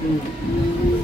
Mm.